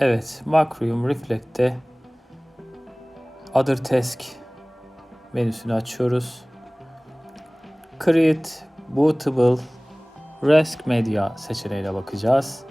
Evet, Macroom Reflect'te Other Task menüsünü açıyoruz. Create Bootable Risk Media seçeneğine bakacağız.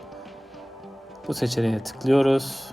Bu seçeneğe tıklıyoruz.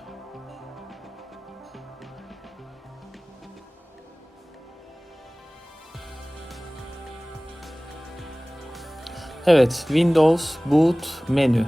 Evet, Windows Boot menü.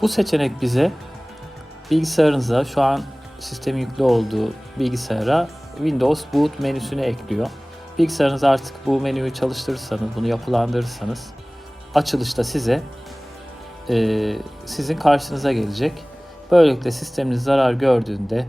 Bu seçenek bize bilgisayarınıza şu an sistemin yüklü olduğu bilgisayara Windows Boot menüsünü ekliyor. Bilgisayarınız artık bu menüyü çalıştırırsanız, bunu yapılandırırsanız açılışta size e, sizin karşınıza gelecek. Böylelikle sisteminiz zarar gördüğünde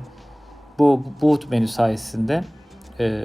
bu boot menü sayesinde e,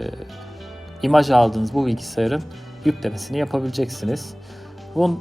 imaj aldığınız bu bilgisayarın yüklemesini yapabileceksiniz.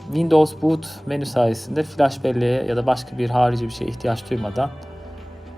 Windows Boot menü sayesinde flash belleğe ya da başka bir harici bir şeye ihtiyaç duymadan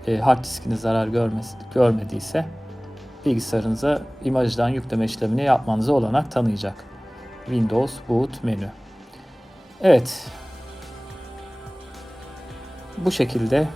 e, hard diskiniz zarar görmesi, görmediyse bilgisayarınıza imajdan yükleme işlemini yapmanıza olanak tanıyacak. Windows Boot menü. Evet. Bu şekilde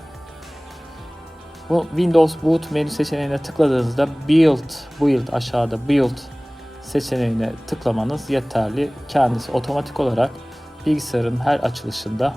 bu Windows Boot menü seçeneğine tıkladığınızda Build, Build aşağıda Build seçeneğine tıklamanız yeterli. Kendisi otomatik olarak bilgisayarın her açılışında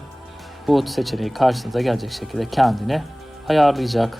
boot seçeneği karşınıza gelecek şekilde kendini ayarlayacak.